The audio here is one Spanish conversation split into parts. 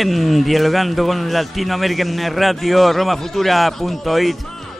en Dialogando con Latinoamérica en Radio romafutura.it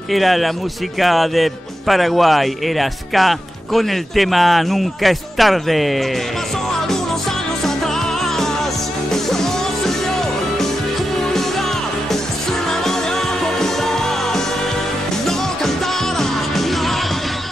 era la música de Paraguay, era ska con el tema Nunca es tarde.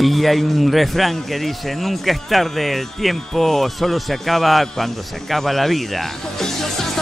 Y hay un refrán que dice, nunca es tarde, el tiempo solo se acaba cuando se acaba la vida.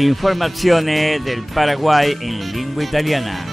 L'informazione del Paraguay in lingua italiana.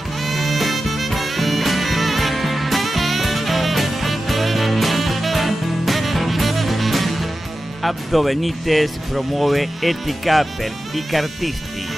Abdo Benítez promuove etica per i cartisti.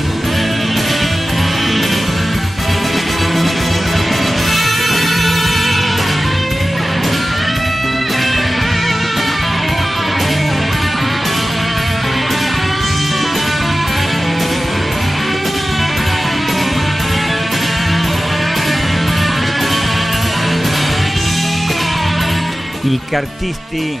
I cartisti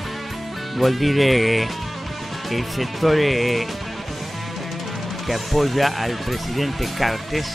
vuol dire il settore che appoggia al presidente Cartes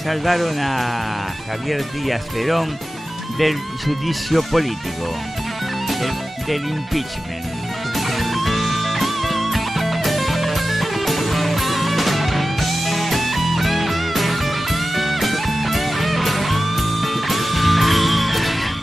salvaron a Javier Díaz Perón del judicio político, del, del impeachment.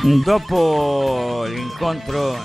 Dopo l'incontro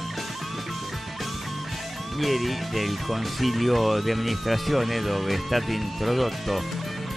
ieri del Consiglio di amministrazione dove è stato introdotto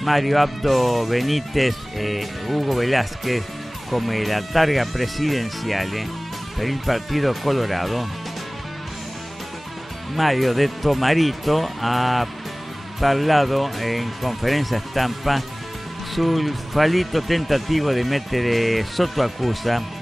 Mario Abdo Benítez e Hugo Velázquez come la targa presidenziale per il Partito Colorado, Mario detto Marito ha parlato in conferenza stampa sul fallito tentativo di mettere sotto accusa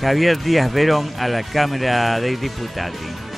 Javier Díaz Verón alla Camera dei Deputati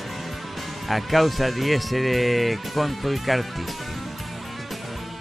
a causa di essere contro i cartisti.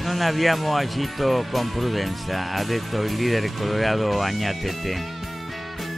Non abbiamo agito con prudenza, ha detto il leader colorado Agnatete,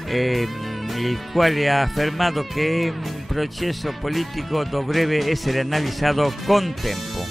eh, il quale ha affermato che un processo politico dovrebbe essere analizzato con tempo.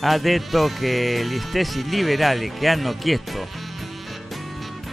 Ha detto che gli stessi liberali che hanno chiesto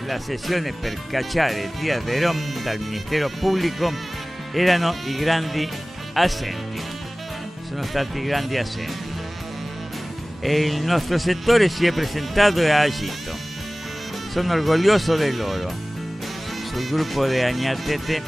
la sessione per cacciare Díaz Verón dal Ministero Pubblico erano i grandi assenti. Sono stati i grandi assenti. E il nostro settore si è presentato e ha agito. Sono orgoglioso di loro. Sul gruppo di Agnatete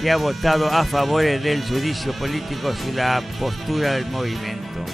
che ha votato a favore del giudizio politico sulla postura del movimento,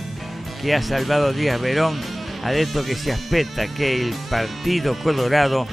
che ha salvato Díaz Verón detto che si aspetta che il Partito Colorado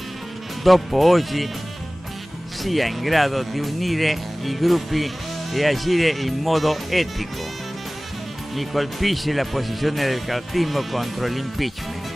dopo oggi sia in grado di unire i gruppi e agire in modo etico. Mi colpisce la posizione del cartismo contro l'impeachment,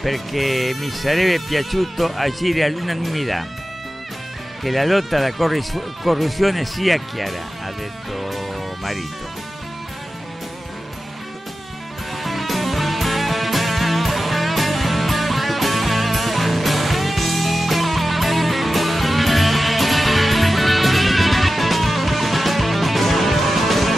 perché mi sarebbe piaciuto agire all'unanimità, che la lotta alla corruzione sia chiara, ha detto Marito.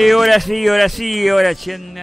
Ahora sí, ahora sí, ahora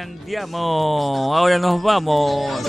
andiamo, ahora nos vamos.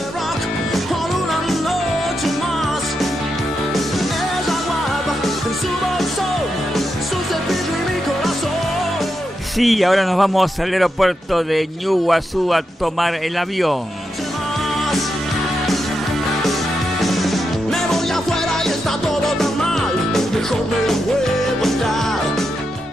Sí, ahora nos vamos al aeropuerto de Ñuguazú a tomar el avión.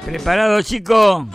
¿Preparado, chico?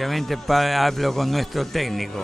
Obviamente hablo con nuestro técnico.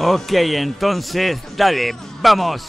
Ok, entonces, dale, vamos.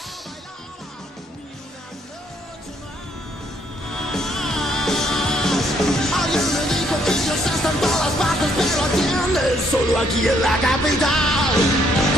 solo aquí en la capital.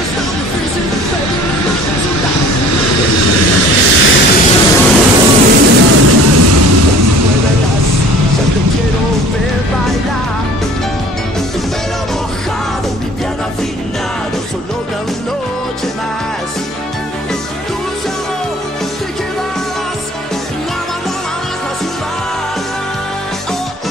Es tan difícil pedir una consulta.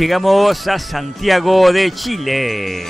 Llegamos a Santiago de Chile.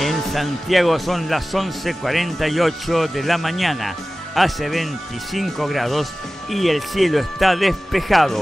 En Santiago son las 11.48 de la mañana. Hace 25 grados y el cielo está despejado.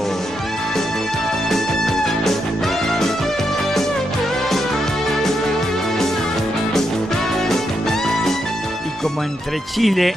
Y como entre Chile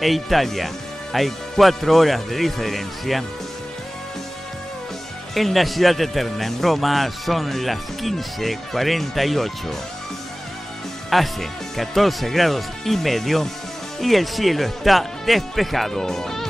e Italia hay cuatro horas de diferencia. En la ciudad eterna, en Roma, son las 15.48. Hace 14 grados y medio y el cielo está despejado.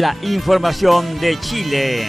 La información de Chile.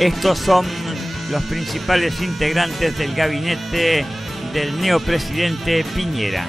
Estos son los principales integrantes del gabinete del neopresidente Piñera.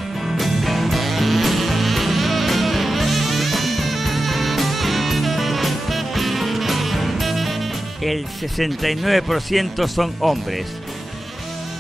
El 69% son hombres.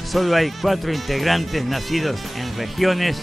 Solo hay cuatro integrantes nacidos en regiones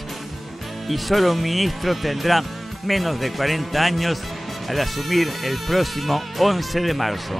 y solo un ministro tendrá menos de 40 años al asumir el próximo 11 de marzo.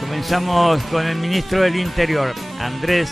Comenzamos con el ministro del Interior, Andrés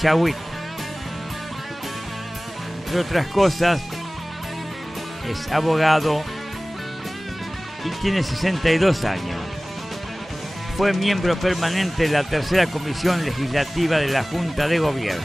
Chawit. Entre otras cosas, es abogado y tiene 62 años. Fue miembro permanente de la tercera comisión legislativa de la Junta de Gobierno,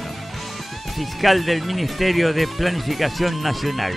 fiscal del Ministerio de Planificación Nacional,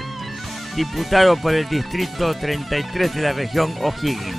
diputado por el Distrito 33 de la región O'Higgins,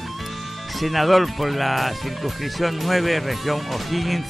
senador por la circunscripción 9 región O'Higgins,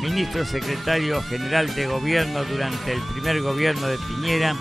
ministro secretario general de Gobierno durante el primer gobierno de Piñera,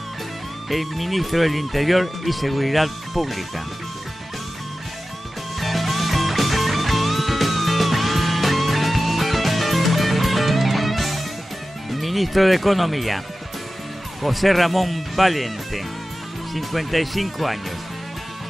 el ministro del Interior y Seguridad Pública. Ministro de Economía, José Ramón Valente, 55 años,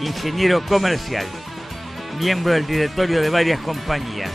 ingeniero comercial, miembro del directorio de varias compañías,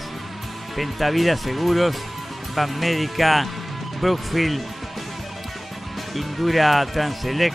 Pentavida Seguros, Banmédica, Brookfield, Indura Transelec,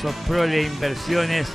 Soprole Inversiones,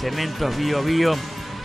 Cementos Bio Bio,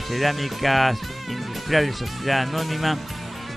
Cerámicas Industriales Sociedad Anónima,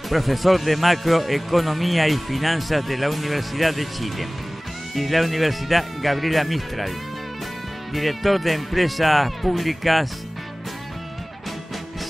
profesor de Macroeconomía y Finanzas de la Universidad de Chile. Y de la Universidad Gabriela Mistral. director de Empresas Públicas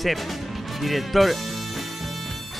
CEP, director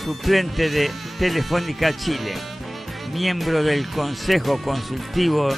suplente de Telefónica Chile, miembro del Consejo Consultivo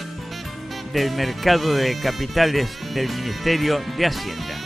del Mercado de Capitales del Ministerio de Hacienda.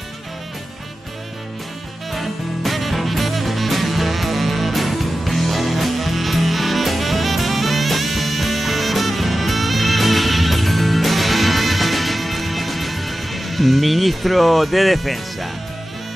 Ministro de Defensa,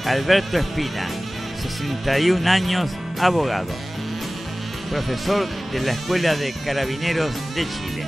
Alberto Espina, 61 años, abogado, profesor de la Escuela de Carabineros de Chile,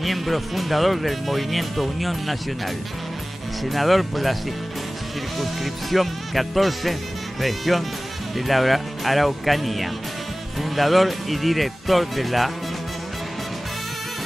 miembro fundador del Movimiento Unión Nacional, senador por la circunscripción 14, región de la Araucanía, fundador y director de la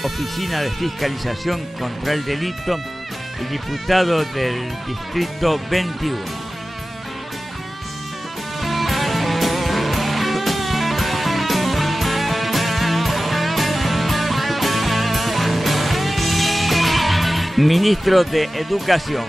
Oficina de Fiscalización contra el Delito y diputado del Distrito 21. Ministro de Educación,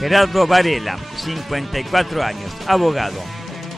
Gerardo Varela, 54 años, abogado,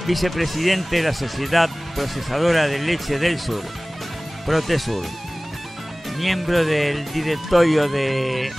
vicepresidente de la Sociedad Procesadora de Leche del Sur, Protesur, miembro del directorio de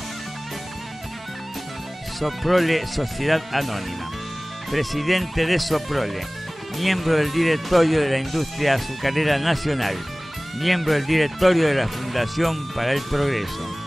Soprole Sociedad Anónima, presidente de Soprole, miembro del directorio de la Industria Azucarera Nacional, miembro del directorio de la Fundación para el Progreso.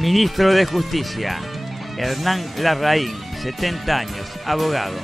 Ministro de Justicia, Hernán Larraín, 70 años, abogado.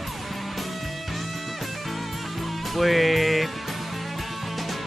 Fue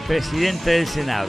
presidente del Senado,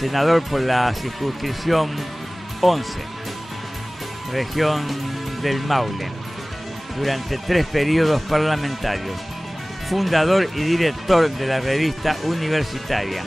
senador por la circunscripción 11, región del Maule, durante tres periodos parlamentarios, fundador y director de la revista universitaria,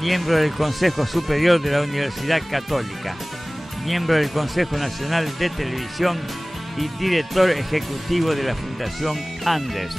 miembro del Consejo Superior de la Universidad Católica, miembro del Consejo Nacional de Televisión y director ejecutivo de la Fundación Andes.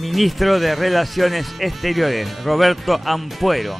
Ministro de Relaciones Exteriores, Roberto Ampuero,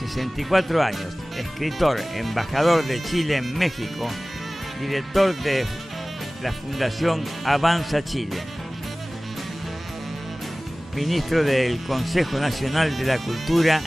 64 años, escritor, embajador de Chile en México, director de la Fundación Avanza Chile, ministro del Consejo Nacional de la Cultura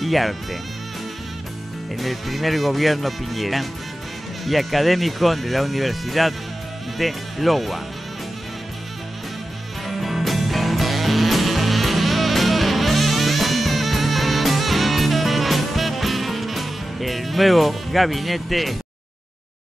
y Arte en el primer gobierno Piñera y académico de la Universidad de Iowa. nuevo gabinete